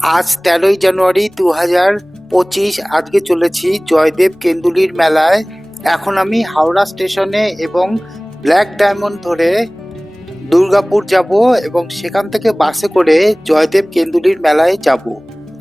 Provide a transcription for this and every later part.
আজ তেরোই জানুয়ারি দু হাজার পঁচিশ, আজকে চলেছি জয়দেব কেন্দুলির মেলায়। এখন আমি হাওড়া স্টেশনে এবং ব্ল্যাক ডায়মন্ড ধরে দুর্গাপুর যাব এবং সেখান থেকে বাসে করে জয়দেব কেন্দুলির মেলায় যাব।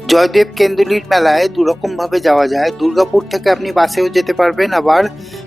জয়দেব কেন্দুলির মেলায় দুরকমভাবে যাওয়া যায়। দুর্গাপুর থেকে আপনি বাসেও যেতে পারবেন, আবার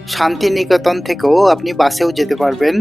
শান্তিনিকেতন থেকেও আপনি বাসেও যেতে পারবেন।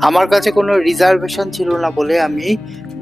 আমার কাছে কোনো রিজার্ভেশন ছিল না বলে আমি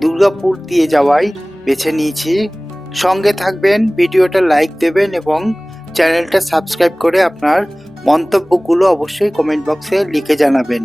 দুর্গাপুর দিয়ে যাওয়াই বেছে নিয়েছি। সঙ্গে থাকবেন, ভিডিওটা লাইক দেবেন এবং চ্যানেলটা সাবস্ক্রাইব করে আপনার মন্তব্যগুলো অবশ্যই কমেন্ট বক্সে লিখে জানাবেন।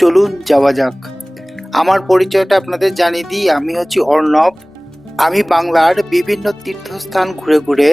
চলুন যাওয়া যাক। আমার পরিচয়টা আপনাদের জানিয়ে দিই, আমি হচ্ছি অর্ণব। আমি বাংলার বিভিন্ন তীর্থস্থান ঘুরে ঘুরে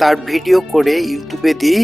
তার ভিডিও করে ইউটিউবে দিই।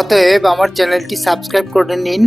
অতএব আমার চ্যানেলটি সাবস্ক্রাইব করে নিন,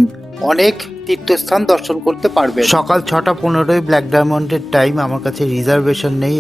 অনেক তীর্থস্থান দর্শন করতে পারবে সকাল ছটা পনেরোই ব্ল্যাক ডায়মন্ডের টাইম আমার কাছে রিজার্ভেশন নেই।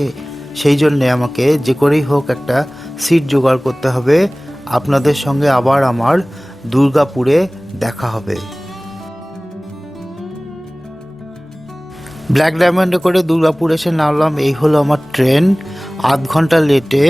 সেই জন্যে আমাকে যে করেই হোক একটা সিট জোগাড় করতে হবে। আপনাদের সঙ্গে আবার আমার দুর্গাপুরে দেখা হবে। ব্ল্যাক ডায়মন্ডে করে দুর্গাপুর এসে নামলাম, এই হলো আমার ট্রেন আধ ঘণ্টা লেটে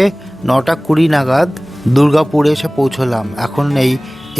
নটা কুড়ি নাগাদ দুর্গাপুরে এসে পৌঁছলাম। এখন এই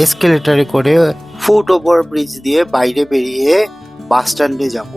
এসকেলেটারে করে ফুট ওভার ব্রিজ দিয়ে বাইরে বেরিয়ে বাস স্ট্যান্ডে যাব।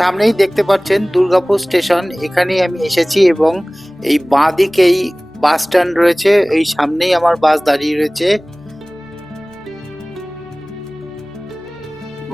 সামনেই দেখতে পাচ্ছেন দুর্গাপুর স্টেশন। এখানেই আমি এসেছি এবং এই বাঁ দিকেই বাস স্ট্যান্ড রয়েছে। এই সামনেই আমার বাস দাঁড়িয়ে রয়েছে।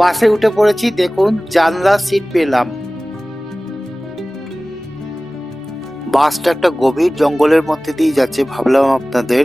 বাসে উঠে পড়েছি, দেখুন, জানলা সিট পেলাম। বাসটা একটা গভীর জঙ্গলের মধ্যে দিয়ে যাচ্ছে, ভাবলাম আপনাদের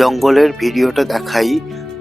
জঙ্গলের ভিডিওটা দেখাই।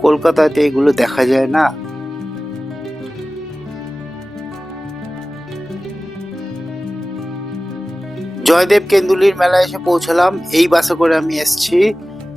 কলকাতাতে এগুলো দেখা যায় না? জয়দেব কেন্দুলির মেলায় এসে পৌঁছলাম। এই বাসে করে আমি এসেছি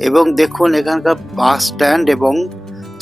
এবং দেখুন এখানকার বাস স্ট্যান্ড এবং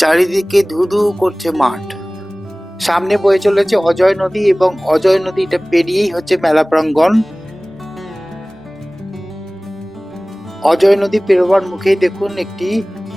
চারিদিকে ধুধু করছে মাঠ। সামনে বয়ে চলেছে অজয় নদী এবং অজয় নদীটা পেরিয়েই হচ্ছে মেলা প্রাঙ্গণ। অজয় নদী পেরোবার মুখেই দেখুন একটি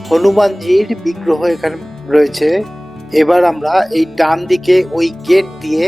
হনুমানজির বিগ্রহ এখানে রয়েছে। এবার আমরা এই ডান দিকে ওই গেট দিয়ে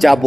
যাব।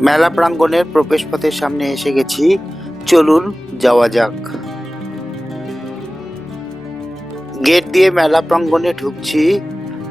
মেলা প্রাঙ্গণের প্রবেশপথের সামনে এসে গেছি। চলুন যাওয়া যাক। গেট দিয়ে মেলা প্রাঙ্গণে ঢুকছি।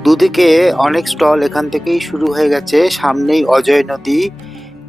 দুদিকে অনেক স্টল এখান থেকেই শুরু হয়ে গেছে। সামনেই অজয় নদী।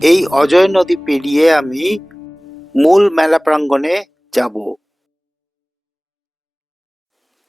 এই অজয় নদী পেরিয়ে আমি মূল মেলা প্রাঙ্গণে যাব।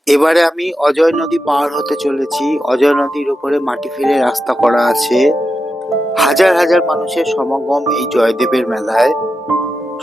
এবারে আমি অজয় নদী পার হতে চলেছি। অজয় নদীর উপরে মাটি ফেলে রাস্তা করা আছে। হাজার হাজার মানুষের সমাগম এই জয়দেবের মেলায়।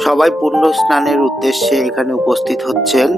সবাই পুণ্য স্নানের উদ্দেশ্যে এখানে উপস্থিত হচ্ছেন।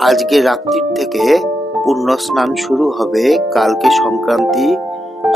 আজকে রাত্রির থেকে পুণ্য স্নান শুরু হবে। কালকে সংক্রান্তি,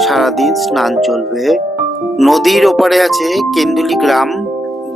সারাদিন স্নান চলবে। নদীর ওপারে আছে কেন্দুলি গ্রাম।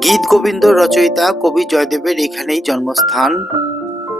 গীত গোবিন্দ রচয়িতা কবি জয়দেবের এখানেই জন্মস্থান।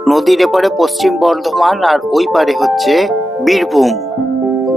নদীর এপারে পশ্চিম বর্ধমান আর ওই পারে হচ্ছে বীরভূম।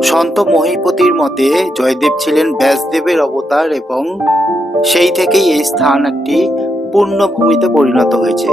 সন্ত মহিপতির মতে জয়দেব ছিলেন ব্যাসদেবের অবতার এবং সেই থেকেই এই স্থান একটি পূর্ণভূমিতে পরিণত হয়েছে।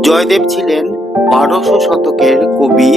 জয়দেব ছিলেন বারোশো শতকের কবি।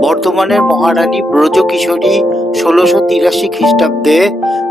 বর্তমানের মহারানী ব্রজকিশোরী ষোলোশো তিরাশি খ্রিস্টাব্দে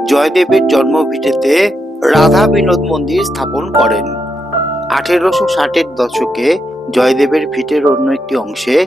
জয়দেবের জন্মভিটেতে রাধা বিনোদ মন্দির স্থাপন করেন। আঠেরোশো ষাটের দশকে জয়দেবের ভিটের অন্য একটি অংশে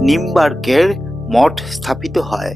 নিমবার্কের মঠ স্থাপিত হয়।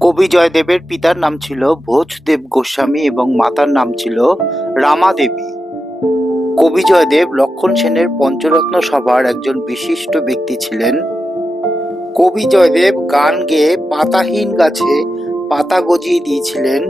কবি জয়দেবের পিতার নাম ছিল ভোজদেব গোস্বামী এবং মাতার নাম ছিল রামা দেবী কবি জয়দেব লক্ষণ সেনের পঞ্চরত্ন সভার একজন বিশিষ্ট ব্যক্তি ছিলেন। কবি জয়দেব গান গেয়ে পাতাহীন গাছে পাতা গজিয়ে দিয়েছিলেন,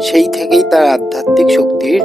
সেই থেকেই তার আধ্যাত্মিক শক্তির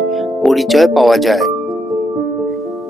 পরিচয় পাওয়া যায়।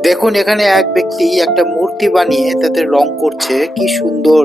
দেখুন, এখানে এক ব্যক্তি একটা মূর্তি বানিয়ে তাতে রং করছে, কি সুন্দর।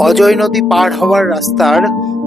অজয় নদী পার হওয়ার রাস্তার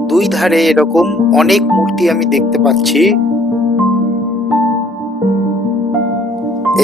দুই ধারে এরকম অনেক মূর্তি আমি দেখতে পাচ্ছি।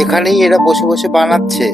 এখানেই এরা বসে বসে বানাচ্ছে।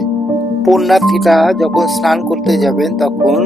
পুণ্যার্থীরা যখন স্নান করতে যাবেন, তখন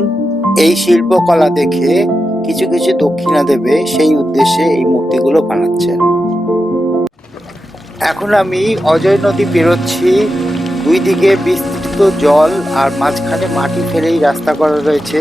এই শিল্পকলা দেখে কিছু কিছু দক্ষিণা দেবে। সেই উদ্দেশ্যে এই মূর্তিগুলো বানাচ্ছেন। এখন আমি অজয় নদী পেরোচ্ছি। দুই দিকে বিস্তৃত শুদ্ধ জল আর মাঝখানে মাটি ফেলেই রাস্তা করা রয়েছে।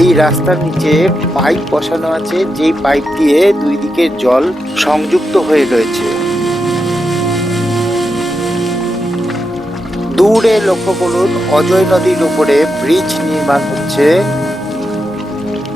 এই রাস্তার নিচে পাইপ বসানো আছে, যেই পাইপ দিয়ে দুই দিকের জল সংযুক্ত হয়ে রয়েছে। দূরে লক্ষ্য করুন, অজয় নদীর উপরে ব্রিজ নির্মাণ হচ্ছে।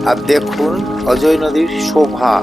আর দেখুন, অজয় নদীর শোভা।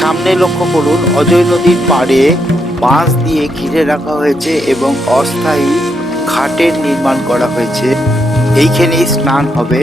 সামনে লক্ষ্য করুন, অজয় নদীর পাড়ে বাঁশ দিয়ে ঘিরে রাখা হয়েছে এবং অস্থায়ী ঘাটের নির্মাণ করা হয়েছে। এইখানেই স্নান হবে।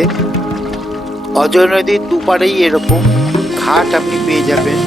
অজয় নদীর দুপারেই এরকম ঘাট আপনি পেয়ে যাবেন,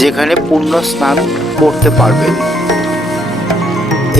যেখানে পূর্ণ স্নান করতে পারবেন।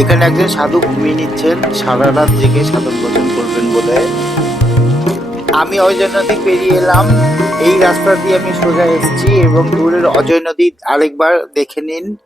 এখানে একজন সাধু ঘুমিয়ে নিচ্ছেন, সারা রাত জেগে সাধন ভোজন করবেন বলে আমি অজয় নদী পেরিয়ে এলাম। এই রাস্তা দিয়ে আমি সোজা এসেছি এবং দূরের অজয় নদী আরেকবার দেখে নিন।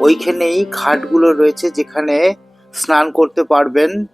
ওইখানেই ঘাটগুলো রয়েছে যেখানে স্নান করতে পারবেন।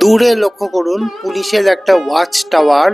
দূরে লক্ষ্য করুন, পুলিশের একটা ওয়াচ টাওয়ার।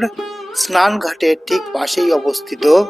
স্নান ঘাটের ঠিক পাশেই অবস্থিত।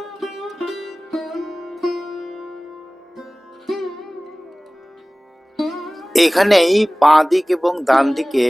এখানেই বাঁ দিক এবং ডান দিকে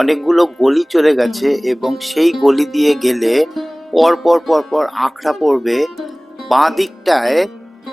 অনেকগুলো গলি চলে গেছে এবং সেই গলি দিয়ে গেলে পর পর পর পর আখড়া পড়বে। বাঁ দিকটায়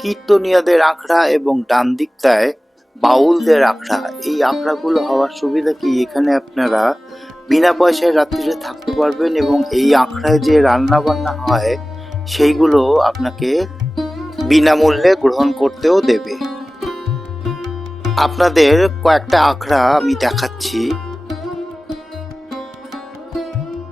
কীর্তনীয়দের আখড়া এবং ডান দিকটায় বাউলদের আখড়া। এই আখড়াগুলো হওয়ার সুবিধা কি? এখানে আপনারা বিনা পয়সায় রাত্রিরে থাকতে পারবেন এবং এই আখড়ায় যে রান্না বান্না হয়, সেইগুলো আপনাকে বিনামূল্যে গ্রহণ করতেও দেবে। আপনাদের কয়েকটা আখড়া আমি দেখাচ্ছি।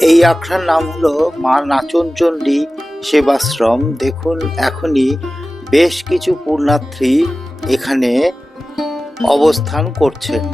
এই আখড়ার নাম হলো মা নাচনচণ্ডী সেবাশ্রম। দেখুন এখনই বেশ কিছু পুণ্যার্থী এখানে অবস্থান করছেন।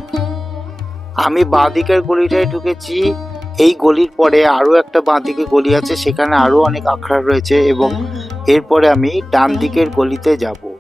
আমি বাঁদিকের গলিটায় ঢুকেছি। এই গলির পরে আরও একটা বাঁদিকে গলি আছে সেখানে আরও অনেক আখড়া রয়েছে এবং এরপরে আমি ডান দিকের গলিতে যাব।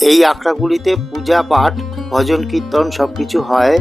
এই আখড়াগুলিতে পূজা, পাঠ, ভজন, কীর্তন সব কিছু হয়।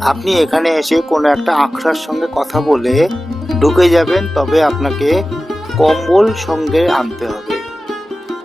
আপনি এখানে এসে কোনো একটা আখড়ার সঙ্গে কথা বলে ঢুকে যাবেন, তবে আপনাকে কম্বল সঙ্গে আনতে হবে।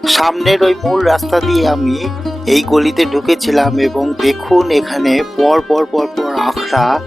সামনের ওই মূল রাস্তা দিয়ে আমি এই গলিতে ঢুকেছিলাম এবং দেখুন এখানে পর পর পর পর আখড়া।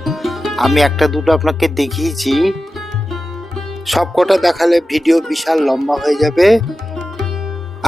আমি একটা দুটো আপনাকে দেখিয়েছি। সবকটা দেখালে ভিডিও বিশাল লম্বা হয়ে যাবে।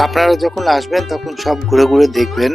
আপনারা যখন আসবেন, তখন সব ঘুরে ঘুরে দেখবেন।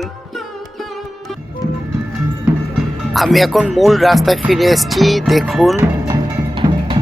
আমি এখন মূল রাস্তায় ফিরে এসেছি। দেখুন,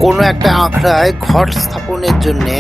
কোনো একটা আখড়ায় ঘট স্থাপনের জন্যে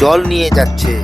জল নিয়ে যাচ্ছে।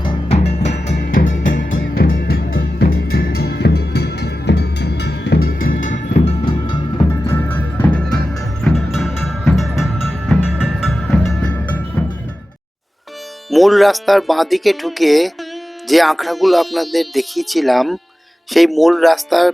মূল রাস্তার বাঁদিকে ঢুকে যে আখড়াগুলো আপনাদের দেখিয়েছিলাম, সেই মূল রাস্তার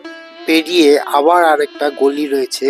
পেরিয়ে আবার আরেকটা গলি রয়েছে।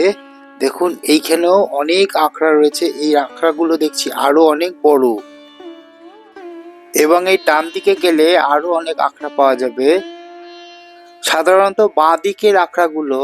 দেখুন, এইখানেও অনেক আখড়া রয়েছে। এই আখড়াগুলো দেখছি আরও অনেক বড়। এবং এই ডান দিকে গেলে আরও অনেক আখড়া পাওয়া যাবে। সাধারণত বাঁ দিকের আখড়াগুলো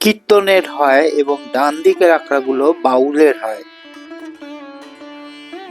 কীর্তনের হয় এবং ডান দিকের আখড়াগুলো বাউলের হয়।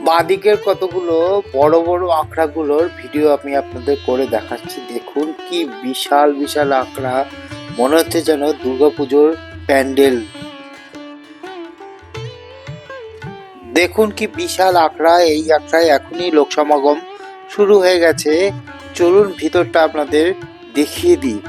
বাঁদিকের কতগুলো বড় বড় আঁকড়াগুলোর ভিডিও আমি আপনাদের করে দেখাচ্ছি। দেখুন কি বিশাল বিশাল আঁকড়া মনে হচ্ছে যেন দুর্গাপুজোর প্যান্ডেল। দেখুন কি বিশাল আঁকড়া এই আঁকড়ায় এখনই লোক সমাগম শুরু হয়ে গেছে। চলুন ভিতরটা আপনাদের দেখিয়ে দিই।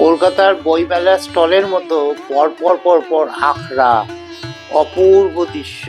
কলকাতার বইমেলা স্টলের মতো পর পর পর পর আখড়া, অপূর্ব দৃশ্য।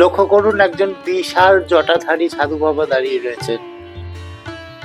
লক্ষ্য করুন, একজন বিশাল জটাধারী সাধু বাবা দাঁড়িয়ে রয়েছেন।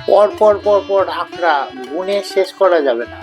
পর পর পর পর আখড়া গুনে শেষ করা যাবে না।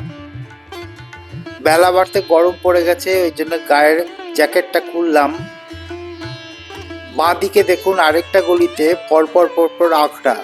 বেলা বাড়তে গরম পড়ে গেছে, ওই জন্য গায়ের জ্যাকেটটা খুললাম। বাঁ দিকে দেখুন আরেকটা গলিতে পর পর পর পর আখড়া।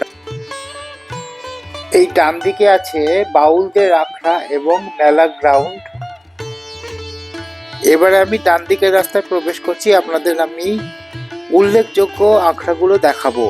এই ডান দিকে আছে বাউলদের আখড়া এবং মেলা গ্রাউন্ড। এবারে আমি ডান দিকের রাস্তায় প্রবেশ করছি, আপনাদের আমি উল্লেখযোগ্য আখড়াগুলো দেখাবো।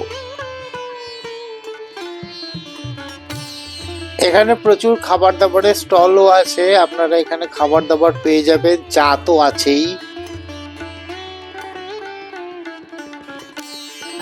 এখানে প্রচুর খাবার দাবারের স্টলও আছে, আপনারা এখানে খাবার দাবার পেয়ে যাবেন, চা তো আছেই।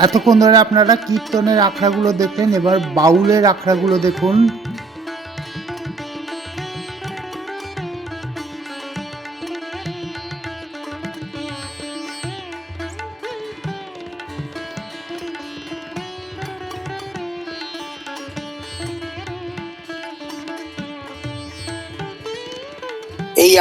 এতক্ষণ ধরে আপনারা কীর্তনের আখড়াগুলো দেখলেন, এবার বাউলের আখড়াগুলো দেখুন।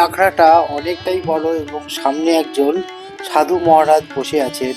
আখড়াটা অনেকটাই বড় এবং সামনে একজন সাধু মহারাজ বসে আছেন।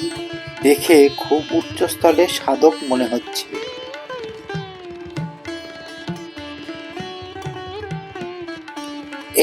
দেখে খুব উচ্চস্তরের সাধক মনে হচ্ছে।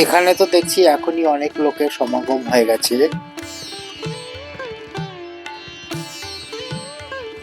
এখানে তো দেখছি এখনই অনেক লোকের সমাগম হয়ে গেছে।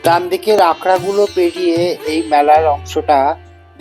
ডান দিকের আখড়াগুলো পেরিয়ে এই মেলার অংশটা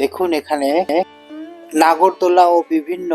দেখুন এখানে। নাগরদোলা ও বিভিন্ন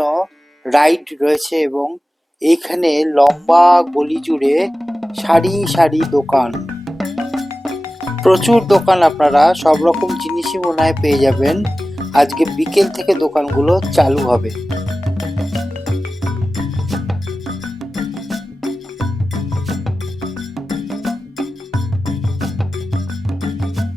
রাইড রয়েছে এবং এইখানে লম্বা গলি জুড়ে সারি সারি দোকান। প্রচুর দোকান আপনারা, সব রকম জিনিসই মনে হয় পেয়ে যাবেন। আজকে বিকেল থেকে দোকানগুলো চালু হবে।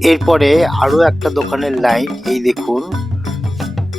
এরপরে আরও একটা দোকানের লাইন, এই দেখুন।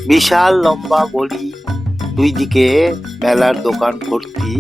বিশাল লম্বা গলি দুই দিকে মেলার দোকান ভর্তি।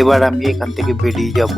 এবার আমি এখান থেকে বেরিয়ে যাব।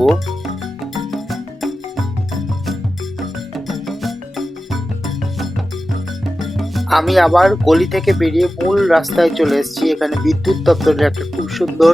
আমি আবার গলি থেকে বেরিয়ে মূল রাস্তায় চলে এসেছি। এখানে বিদ্যুৎ দপ্তরের একটা খুব সুন্দর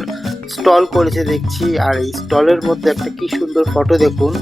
স্টল করেছে দেখছি। আর এই স্টলের মধ্যে একটা কি সুন্দর ফটো দেখুন।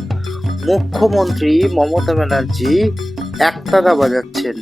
মুখ্যমন্ত্রী মমতা ব্যানার্জি একতারা বাজাচ্ছেন।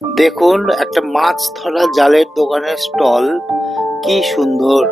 দেখুন, একটা মাছ ধরা জালের দোকানের স্টল। কি সুন্দর।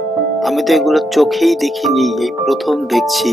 আমি তো এগুলো চোখেই দেখিনি, এই প্রথম দেখছি।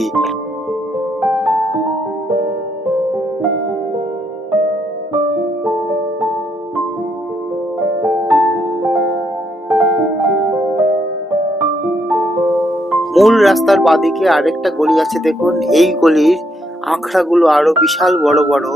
মূল রাস্তার বাদিকে আরেকটা গলি আছে, দেখুন। এই গলির আখড়াগুলো আরও বিশাল বড় বড়।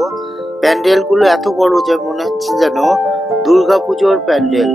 প্যান্ডেলগুলো এত বড় যে মনে হচ্ছে যেন দুর্গাপুজোর প্যান্ডেল।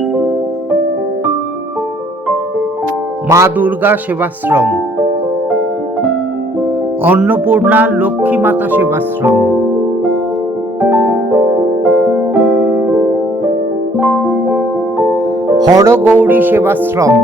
মা দুর্গা সেবাশ্রম। অন্নপূর্ণা লক্ষ্মী মাতা সেবাশ্রম। হরগৌরী সেবাশ্রম।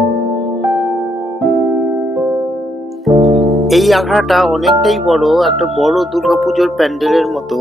এই আখড়াটা অনেকটাই বড়, একটা বড় দুর্গাপুজোর প্যান্ডেলের মতো।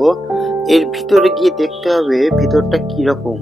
এর ভিতরে গিয়ে দেখতে হবে ভিতরটা কীরকম।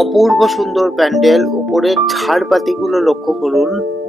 অপূর্ব সুন্দর প্যান্ডেল উপরের ঝাড়বাতিগুলো লক্ষ্য করুন।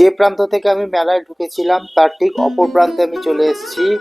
যে প্রান্ত থেকে আমি মেলায় ঢুকেছিলাম, তার ঠিক অপর প্রান্তে আমি চলে এসেছি।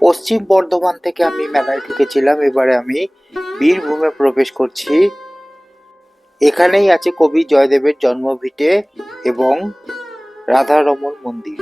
পশ্চিম বর্ধমান থেকে আমি মেলায় ঢুকেছিলাম। এবারে আমি বীরভূমে প্রবেশ করছি। এখানেই আছে কবি জয়দেবের জন্মভিটে এবং রাধারমন মন্দির।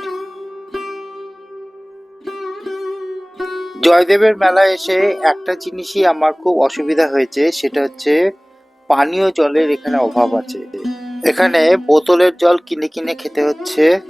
জয়দেবের মেলায় এসে একটা জিনিসই আমার খুব অসুবিধা হয়েছে, সেটা হচ্ছে পানীয় জলের এখানে অভাব আছে। এখানে বোতলের জল কিনে কিনে খেতে হচ্ছে।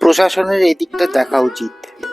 প্রশাসনের এই দিকটা দেখা উচিত।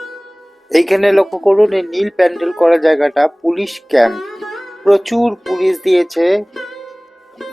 এইখানে লক্ষ্য করুন, এই নীল প্যান্ডেল করা জায়গাটা পুলিশ ক্যাম্প। প্রচুর পুলিশ দিয়েছে।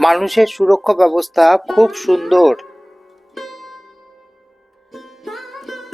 মানুষের সুরক্ষা ব্যবস্থা খুব সুন্দর।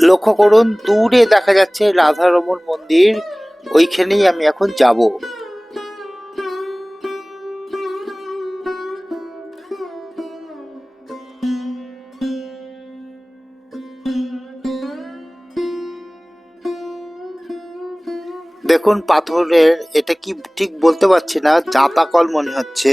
লক্ষ্য করুন, দূরে দেখা যাচ্ছে রাধারমন মন্দির। ওইখানেই আমি এখন যাব। এখন পাথরের, এটা কি ঠিক বলতে পারছি না জাঁতা কল মনে হচ্ছে,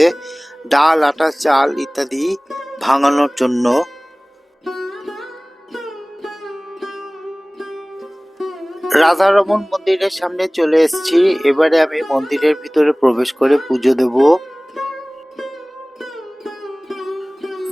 ডাল, আটা, চাল ইত্যাদি ভাঙানোর জন্য। রাধারমন মন্দিরের সামনে চলে এসছি, এবারে আমি মন্দিরের ভিতরে প্রবেশ করে পুজো দেব।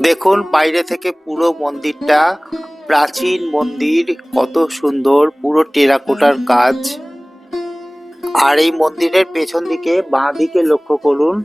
দেখুন বাইরে থেকে পুরো মন্দিরটা, প্রাচীন মন্দির, কত সুন্দর, পুরো টেরাকোটার কাজ। আর এই মন্দিরের পেছন দিকে বাঁ দিকে লক্ষ্য করুন,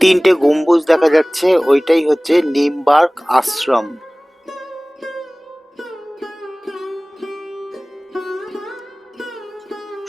তিনটে গম্বুজ দেখা যাচ্ছে, ওইটাই হচ্ছে নিমবার্ক আশ্রম।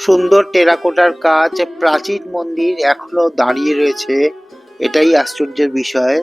সুন্দর টেরাকোটার কাজ, প্রাচীন মন্দির এখনও দাঁড়িয়ে রয়েছে, এটাই আশ্চর্যের বিষয়।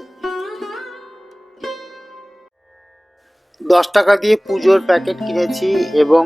দশ টাকা দিয়ে পুজোর প্যাকেট কিনেছি এবং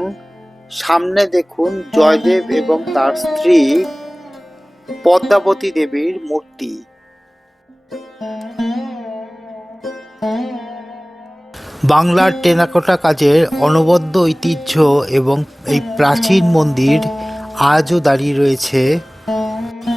সামনে দেখুন জয়দেব এবং তার স্ত্রী পদ্মাবতী দেবীর মূর্তি। বাংলার টেনাকোটা কাজের অনবদ্য ঐতিহ্য এবং এই প্রাচীন মন্দির আজও দাঁড়িয়ে রয়েছে।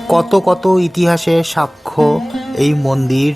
কত কত ইতিহাসের সাক্ষ্য এই মন্দির।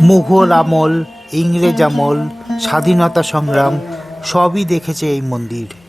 মুঘল আমল, ইংরেজ আমল, স্বাধীনতা সংগ্রাম সবই দেখেছে এই মন্দির।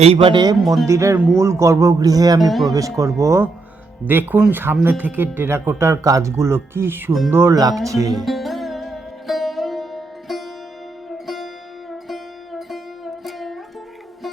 এইবারে মন্দিরের মূল গর্ভগৃহে আমি প্রবেশ করব। দেখুন সামনে থেকে টেরাকোটার কাজগুলো কি সুন্দর লাগছে।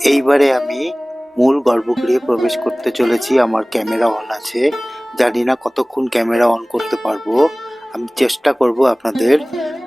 এইবারে আমি মূল গর্ভগৃহে প্রবেশ করতে চলেছি। আমার ক্যামেরা অন আছে। জানি না কতক্ষণ ক্যামেরা অন করতে পারব। আমি চেষ্টা করব আপনাদের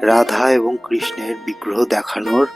রাধা এবং কৃষ্ণের বিগ্রহ দেখানোর।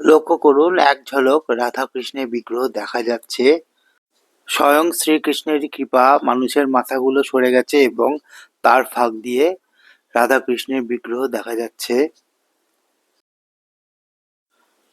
লক্ষ্য করুন, এক ঝলক রাধা কৃষ্ণের বিগ্রহ দেখা যাচ্ছে। স্বয়ং শ্রীকৃষ্ণের কৃপা মানুষের মাথাগুলো সরে গেছে এবং তার ফাঁক দিয়ে রাধা কৃষ্ণের বিগ্রহ দেখা যাচ্ছে।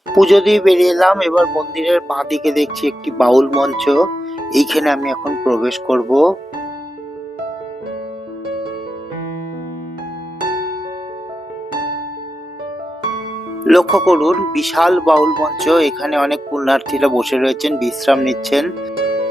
পুজো দিয়ে বেরিয়ে এলাম। এবার মন্দিরের বাঁ দিকে দেখছি একটি বাউল মঞ্চ। এইখানে আমি এখন প্রবেশ করব। লক্ষ্য করুন, বিশাল বাউল মঞ্চ, এখানে অনেক পুণ্যার্থীরা বসে রয়েছেন, বিশ্রাম নিচ্ছেন।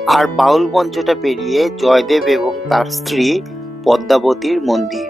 আর বাউল মঞ্চটা পেরিয়ে জয়দেব এবং তার স্ত্রী পদ্মাবতীর মন্দির।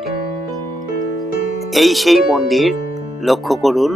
এই সেই মন্দির, লক্ষ্য করুন।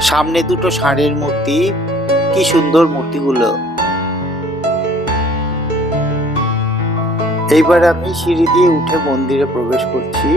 সামনে দুটো ষাঁড়ের মূর্তি, কি সুন্দর মূর্তিগুলো। এইবার আমি সিঁড়ি দিয়ে উঠে মন্দিরে প্রবেশ করছি।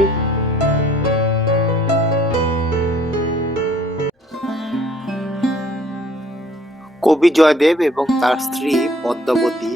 কবি জয়দেব এবং তার স্ত্রী পদ্মাবতী।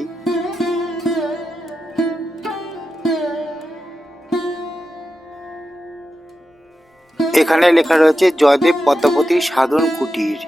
এখানে লেখা রয়েছে, জয়দেব পদ্মাবতীর সাধন কুটির।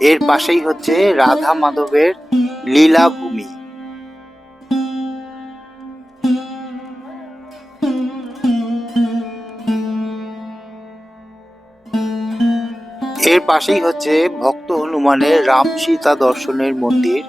এর পাশেই হচ্ছে রাধা মাধবের লীলা এর পাশেই হচ্ছে ভক্ত হনুমানের রাম সীতা দর্শনের মন্দির।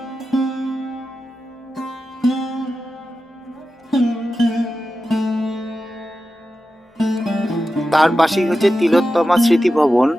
তার পাশেই হচ্ছে তিলোত্তমা স্মৃতি ভবন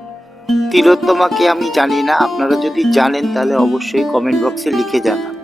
তিলোত্তমাকে আমি জানি না, আপনারা যদি জানেন তাহলে অবশ্যই কমেন্ট বক্সে লিখে জানান।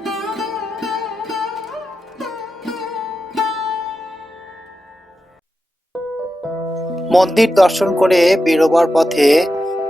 মন্দির দর্শন করে বেরোবার পথে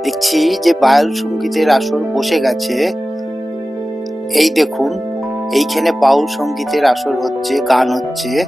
দেখছি যে বায়ল সঙ্গীতের আসর বসে গেছে। এই দেখুন, এইখানে বাউল সঙ্গীতের আসর হচ্ছে, গান হচ্ছে।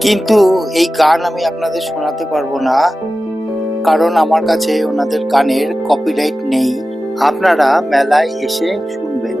কিন্তু এই গান আমি আপনাদের শোনাতে পারব না, কারণ আমার কাছে ওনাদের গানের কপিরাইট নেই। আপনারা মেলায় এসে শুনবেন।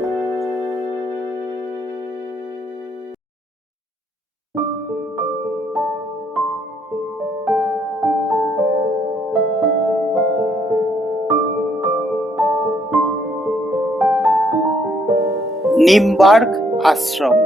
নিমবার্গ আশ্রম।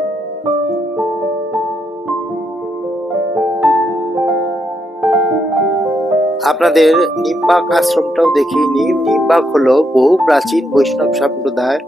আপনাদের নিম্বাক আশ্রমটাও দেখিয়ে নিই নিম্বাক হলো বহু প্রাচীন বৈষ্ণব সম্প্রদায়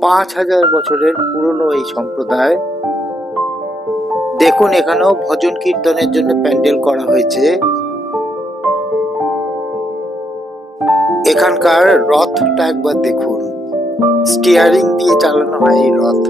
পাঁচ হাজার বছরের পুরনো এই সম্প্রদায়। দেখুন, এখানেও ভজন কীর্তনের জন্য প্যান্ডেল করা হয়েছে। এখানকার রথটা একবার দেখুন। স্টিয়ারিং দিয়ে চালানো হয় এই রথ।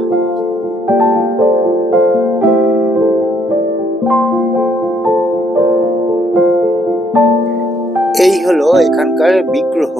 এই হলো এখানকার বিগ্রহ।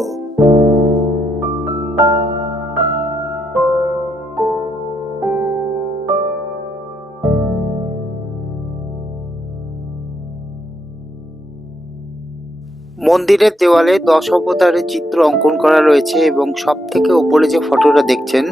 মন্দিরের দেওয়ালে দশ অবতারের চিত্র অঙ্কন করা রয়েছে এবং সব থেকে ওপরে যে ফটোটা দেখছেন,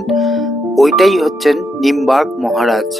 ওইটাই হচ্ছেন নিমবার্গ মহারাজ।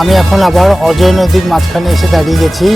আমি এখন আবার অজয় নদীর মাঝখানে এসে দাঁড়িয়ে গেছি।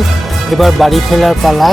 এবার বাড়ি ফেরার পালা।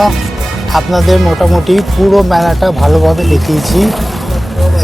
আপনাদের মোটামুটি পুরো মেলাটা ভালোভাবে দেখিয়েছি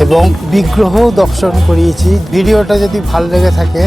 এবং বিগ্রহ দর্শন করিয়েছি। ভিডিওটা যদি ভালো লেগে থাকে,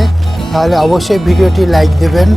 তাহলে অবশ্যই ভিডিওটি লাইক দেবেন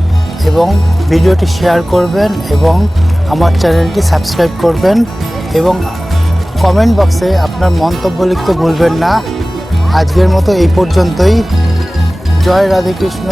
এবং ভিডিওটি শেয়ার করবেন এবং আমার চ্যানেলটি সাবস্ক্রাইব করবেন এবং কমেন্ট বক্সে আপনার মন্তব্য লিখতে ভুলবেন না। আজকের মতো এই পর্যন্তই। জয় রাধেকৃষ্ণ,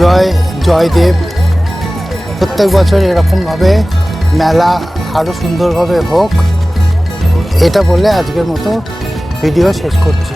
জয় জয়দেব। প্রত্যেক বছর এরকমভাবে মেলা আরও সুন্দরভাবে হোক এটা বলে আজকের মতো ভিডিও শেষ করছি।